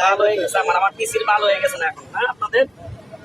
ভালো হয়ে গেছে আমার আমার পিসির ভালো হয়ে গেছে না এখন হ্যাঁ আপনাদের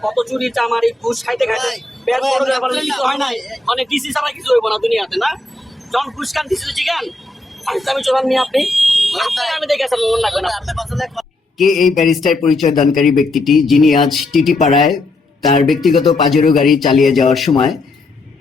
কত চুরি চামারি ঘুষ খাইতে খাইতে পেট বড় ব্যাপার কিছু হয় নাই। মানে ডিসি ছাড়া কিছু হইব না দুনিয়াতে না? যখন ঘুষ খান ডিসি চিকেন আমি চলান নিয়ে আপনি। আমি দেখে আসলাম মন লাগবে না কে এই ব্যারিস্টার পরিচয় দানকারী ব্যক্তিটি যিনি আজ টিটি পাড়ায় তার ব্যক্তিগত পাজেরো গাড়ি চালিয়ে যাওয়ার সময়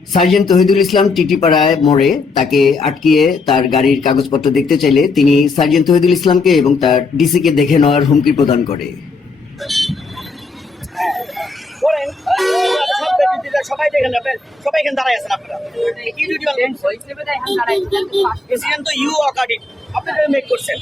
সার্জেন্ট তহিদুল ইসলাম টিটিপাড়ায় মোড়ে তাকে আটকিয়ে তার গাড়ির কাগজপত্র দেখতে চাইলে তিনি সার্জেন্ট তহিদুল ইসলামকে এবং তার ডিসিকে দেখে নেওয়ার হুমকি প্রদান করে। করেন সব ব্যক্তিরা সবাই দেখেন সবাই এখানে দাঁড়ায় আছেন আপনারা। কি ডিউটি প্রেসিডেন্ট তো ইউ অকাডি আপনারা মেক করছেন?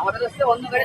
আমাদের হচ্ছে অন্য গাড়ি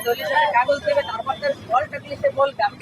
কাগজ দেবে তারপর তার সে আমি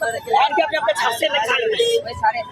তো কিছু আর কি আপনি ছাড়ছেন না? ছাড়েন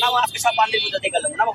নামো আজকে সব বান্ডির মধ্যে দেখে গেলাম নামো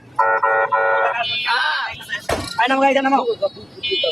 আই নামো গাড়িতে নামো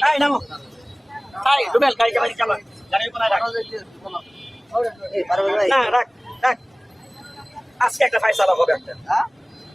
আই নামো আই রুবেল গাড়ি চালাই চালা গাড়ি কোনায় রাখ না রাখ রাখ। আজকে একটা ফাইসালা হবে একটা। হ্যাঁ?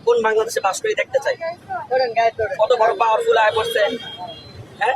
কোন বাংলাদেশে বাস করে দেখতে চাই? কত বড় পাওয়ারফুল আয় করছে? হ্যাঁ?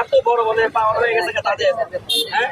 এত বড় বড় পাওয়ার হয়ে গেছে তাদের? হ্যাঁ?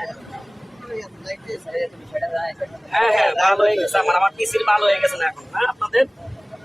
হ্যাঁ হ্যাঁ ভালো হয়ে গেছে আমার। আমার পিসির ভালো হয়ে গেছে না এখন হ্যাঁ আপনাদের?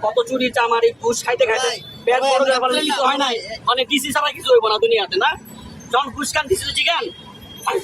কত চুরি, চামারি খাইতে বড় হয় ডিসি কিছু না দুনিয়াতে, না? যখন খান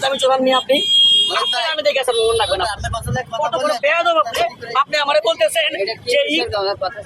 আমি চলান নিয়ে আপনি আমি দেখে আসলাম মন লাগবে না। আপনি। আমারে বলতেছেন যে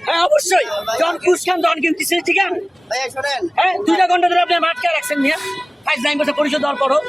হ্যাঁ অবশ্যই। যখন ঘুষ খান তখন কিন্তু ডিসি চিকেন হ্যাঁ দুইটা ঘণ্টা ধরে আপনি আটকে রাখছেন নিয়ে ফাইভ নাইন বছর পরিচয় দেওয়ার পরও।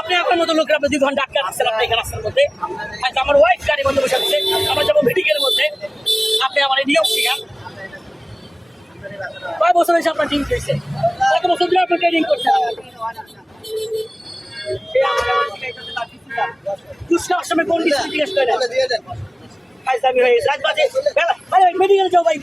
আপনি আপনার মতো লোকের আপনি দুই ঘণ্টা আটকে রাখছেন আপনি এখানে রাস্তার মধ্যে। আমার ওয়াইফ গাড়ির মধ্যে বসে আছে। আমার যাব মিটিংয়ের মধ্যে। আপনি আমার নিয়ম শিখান কয় বছর হয়েছে আপনার টিম হয়েছে কত বছর ধরে আপনি ট্রেনিং করছেন? দুষ্কার সময় কোন ডিসি জিজ্ঞেস করে ফাইজলামি হয়ে গেছে। রাত ভাই, ভাই, মেডিকেলে যাও ভাই,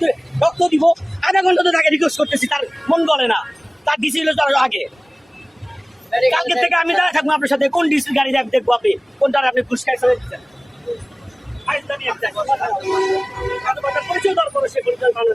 রক্ত দিব। আধা ঘণ্টা তো তাকে রিকোয়েস্ট করতেছি তার মন বলে না। তার ডিসি হলো তার আগে। কালকে থেকে আমি দাঁড়া থাকব আপনার সাথে। কোন ডিসির গাড়ি যাবে দেখব আপনি? কোনটা আপনি দিচ্ছেন? একটা। এত বড় পরিচয় সে পরিচয় ভালো।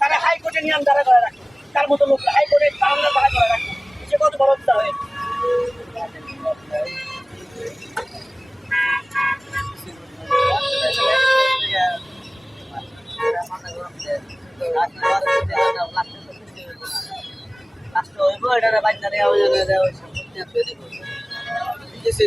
তারা হাইকোর্টে নিয়ম দাঁড়া করে রাখে। তার মতো লোক হাইকোর্টে দাঁড়া করে রাখে। সে কত বড় হয়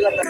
করতে